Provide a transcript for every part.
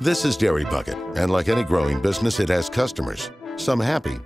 This is Dairy Bucket, and like any growing business, it has customers, some happy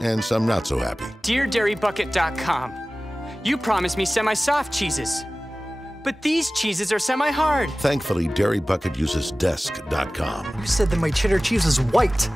and some not so happy. DearDairyBucket.com. You promised me semi-soft cheeses, but these cheeses are semi-hard. Thankfully, Dairy Bucket uses Desk.com. You said that my cheddar cheese is white.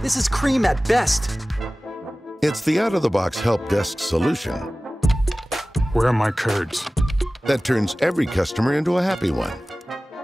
This is cream at best. It's the out-of-the-box help desk solution Where are my curds? that turns every customer into a happy one.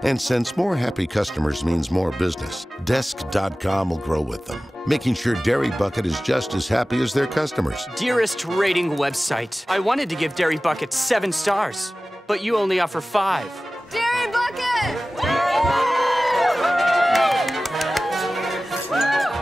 And since more happy customers means more business, Desk.com will grow with them, making sure Dairy Bucket is just as happy as their customers. Dearest rating website. I wanted to give Dairy Bucket seven stars, but you only offer five. Dairy Bucket!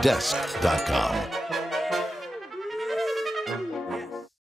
Desk.com.